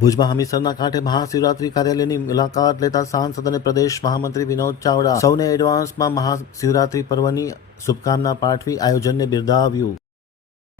ભુજમાં હમીસરના કાંઠે મહાશિવરાત્રી કાર્યાલયની મુલાકાત લેતા સાંસદ અને પ્રદેશ મહામંત્રી વિનોદ ચાવડા સૌને એડવાન્સમાં મહાશિવરાત્રી પર્વની શુભકામના પાઠવી આયોજનને બિરદાવ્યું.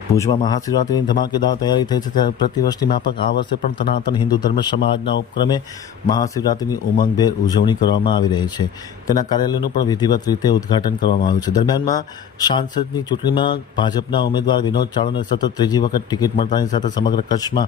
ભુજમાં મહાશિવરાત્રીની ધમાકેદાર તૈયારી થઈ છે ત્યારે પ્રતિવર્ષની માફક આ વર્ષે પણ સનાતન હિન્દુ ધર્મ સમાજના ઉપક્રમે મહાશિવરાત્રિની ઉમંગભેર ઉજવણી કરવામાં આવી રહી છે. તેના કાર્યાલયનું પણ વિધિવત રીતે ઉદ્ઘાટન કરવામાં આવ્યું છે. દરમિયાનમાં સાંસદની ચૂંટણીમાં ભાજપના ઉમેદવાર વિનોદ ચાવડાને સતત ત્રીજી વખત ટિકિટ મળતાની સાથે સમગ્ર કચ્છમાં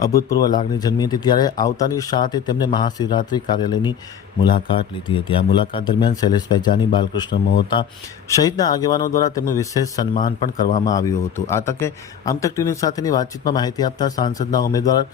અભૂતપૂર્વ લાગણી જન્મી હતી. ત્યારે આવતાની સાથે તેમને મહાશિવરાત્રિ કાર્યાલયની મુલાકાત લીધી હતી. આ મુલાકાત દરમિયાન શૈલેષભાઈ જાની બાલકૃષ્ણ મહોતા સહિતના આગેવાનો દ્વારા તેમનું વિશેષ સન્માન પણ કરવામાં આવ્યું હતું. આ તકે આમતક ટીવી સાથેની વાતચીતમાં માહિતી આપતા સાંસદના ઉમેદવાર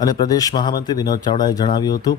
અને પ્રદેશ મહામંત્રી વિનોદ ચાવડાએ જણાવ્યું હતું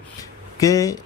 કે,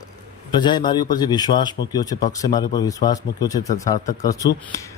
પ્રજાએ મારી ઉપર જે વિશ્વાસ મૂક્યો છે, પક્ષે મારી ઉપર વિશ્વાસ મૂક્યો છે સાર્થક કરશું.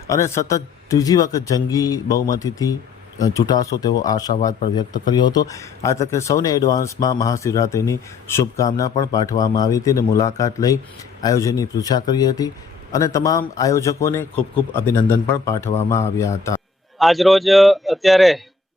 અને સતત ત્રીજી વખત જંગી બહુમતીથી ચૂંટાશો તેવો આશાવાદ પણ વ્યક્ત કર્યો હતો. આ તકે સૌને એડવાન્સમાં મહાશિવરાત્રિની શુભકામના પણ પાઠવવામાં આવી હતી અને મુલાકાત લઈ આયોજનની પૃચ્છા કરી હતી અને તમામ આયોજકોને ખૂબ ખૂબ અભિનંદન પણ પાઠવવામાં આવ્યા હતા. આજ રોજ અત્યારે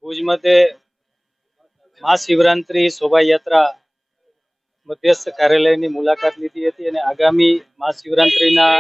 ભુજ મતે મહાશિવરાત્રિ શોભાયાત્રા મધ્યસ્થ કાર્યાલયની મુલાકાત લીધી હતી અને આગામી મહાશિવરાત્રિના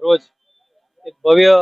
રોજ એક ભવ્ય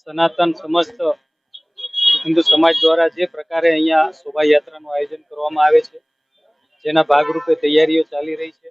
સનાતન સમસ્ત હિન્દુ સમાજ દ્વારા જે પ્રકારે અહીંયા શોભાયાત્રાનું આયોજન કરવામાં આવે છે, જેના ભાગરૂપે તૈયારીઓ ચાલી રહી છે.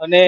અને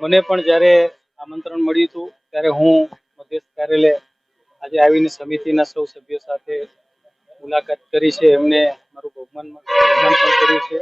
મને પણ જ્યારે આમંત્રણ મળ્યું હતું, ત્યારે હું મધ્યસ્થ કાર્યાલય આજે આવીને સમિતિના સૌ સભ્યો સાથે મુલાકાત કરી છે, એમને મારું બહુમાન પણ કર્યું છે.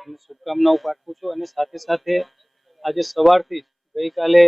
એમને શુભકામનાઓ પાઠવું છું અને સાથે સાથે આજે સવારથી ગઈકાલે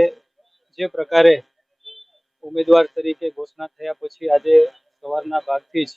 જે પ્રકારે ઉમેદવાર તરીકે ઘોષણા થયા પછી આજે સવારના ભાગથી જ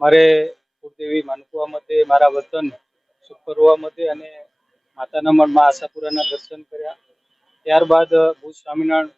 મારે કુળદેવી માનકુવા મધ્યે, મારા વતન સુખપરવા મધ્યે અને માતાના મઢમાં આશાપુરાના દર્શન કર્યા. ત્યારબાદ ભુજ સ્વામિનારાયણ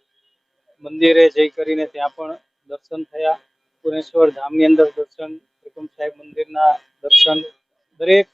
મંદિરે જઈ કરીને ત્યાં પણ દર્શન થયા. પુરેશ્વર ધામની અંદર દર્શન ત્રિકુમ સાહેબ મંદિરના દર્શન. દરેક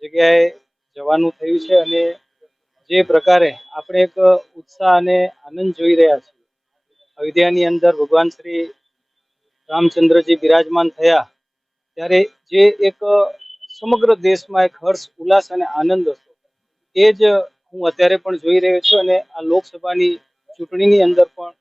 જગ્યાએ જવાનું થયું છે અને જે પ્રકારે આપણે એક ઉત્સાહ અને આનંદ જોઈ રહ્યા છીએ. અયોધ્યાની અંદર ભગવાન શ્રી રામચંદ્રજી બિરાજમાન થયા ત્યારે જે એક સમગ્ર દેશમાં એક હર્ષ, ઉલ્લાસ અને આનંદ હતો. એ જ હું અત્યારે પણ જોઈ રહ્યો છું અને આ લોકસભાની ચૂંટણીની અંદર પણ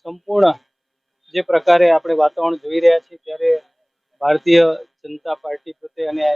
સંપૂર્ણ જે પ્રકારે આપણે વાતાવરણ જોઈ રહ્યા છીએ, ત્યારે ભારતીય જનતા પાર્ટી પ્રત્યે અને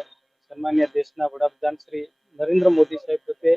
સન્માન્ય દેશના વડાપ્રધાન શ્રી નરેન્દ્ર મોદી સાહેબ પ્રત્યે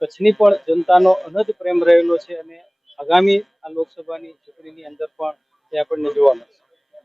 કચ્છની પણ જનતાનો અનહદ પ્રેમ રહેલો છે અને આગામી આ લોકસભાની ચૂંટણીની અંદર પણ એ આપણને જોવા મળશે.